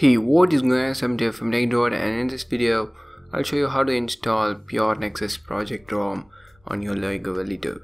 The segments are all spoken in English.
Hey, what is going on? I'm Dave from TechDot and in this video, I'll show you how to install Pure Nexus Project ROM on your Lego 2.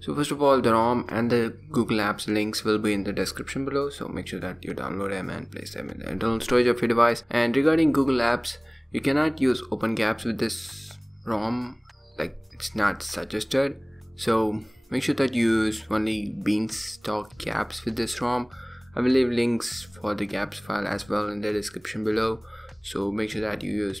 So first of all, the ROM and the Google Apps links will be in the description below, so make sure that you download them and place them in the internal storage of your device. And regarding Google Apps, you cannot use OpenGApps with this ROM, like it's not suggested. So make sure that you use only Beans GApps with this ROM I will leave links for the GApps file as well in the description below. So make sure that you use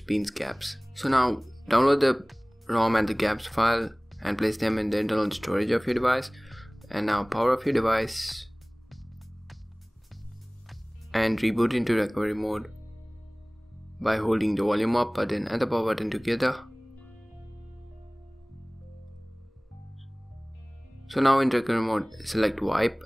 Beans GApps. So now download the ROM and the GApps file and place them in the internal storage of your device. And now power off your device and reboot into recovery mode by holding the volume up button and the power button together. So now in recovery mode select wipe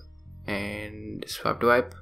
and swap to wipe.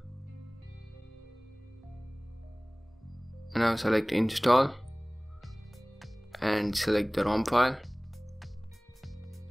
And now select install and select the ROM file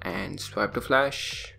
and swipe to flash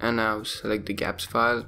and now select the GApps file.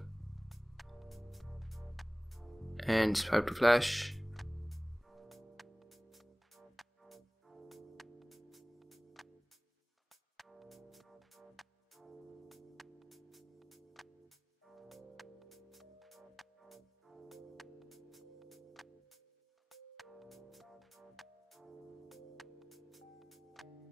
And swipe to flash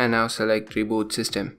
and now select reboot system.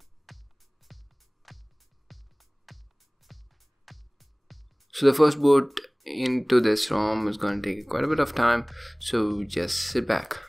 So the first boot into this ROM is going to take quite a bit of time so just sit back.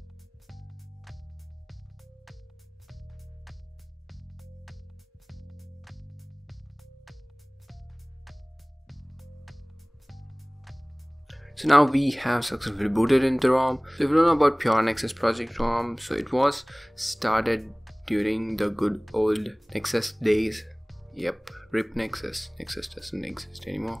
So now we have successfully booted into ROM. So if you don't know about Pure Nexus Project ROM, so it was started during the good old Nexus days. Yep, RIP Nexus. Nexus doesn't exist anymore.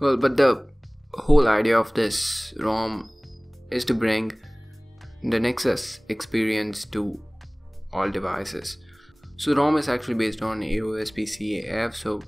Well, but the whole idea of this ROM is to bring the Nexus experience to all devices. So ROM is actually based on AOSP CAF, so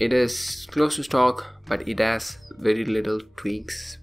it is close to stock but it has very little tweaks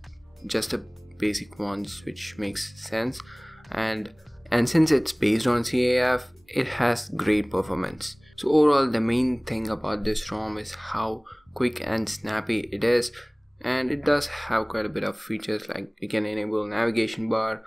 just the basic ones which makes sense. And and since it's based on CAF it has great performance. So overall the main thing about this ROM is how quick and snappy it is. And it does have quite a bit of features like you can enable navigation bar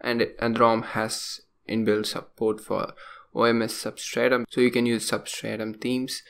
and, and ROM has inbuilt support for OMS Substratum. So you can use Substratum themes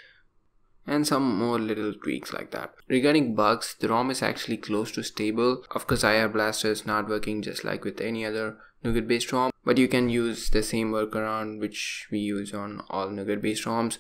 and some more little tweaks like that. Regarding bugs, the ROM is actually close to stable. Of course, IR Blaster is not working just like with any other Nougat based ROM, but you can use the same workaround which we use on all Nougat based ROMs.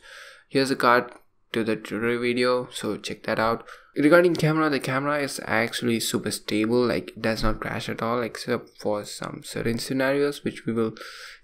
Here's a card to the tutorial video, so check that out. Regarding camera, the camera is actually super stable, like it does not crash at all except for some certain scenarios which we will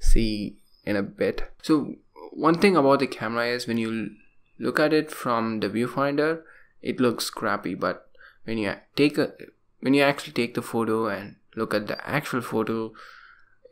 see in a bit. So one thing about the camera is when you look at it from the viewfinder. It looks crappy but when you take a when you actually take the photo and look at the actual photo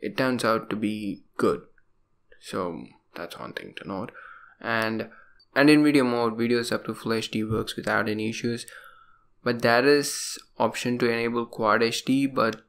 it turns out to be good. So that's one thing to note. And and in video mode videos up to full hd works without any issues. But there is option to enable quad hd but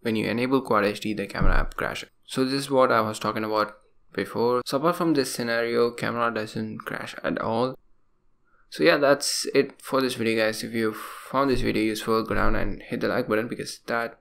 when you enable quad hd the camera app crashes. So this is what i was talking about before. So apart from this scenario camera doesn't crash at all. So yeah that's it for this video guys. If you found this video useful go down and hit the like button because that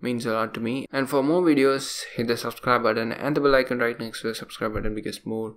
means a lot to me. And for more videos hit the subscribe button and the bell icon right next to the subscribe button because more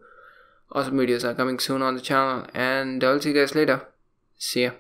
awesome videos are coming soon on the channel. And i'll see you guys later. See ya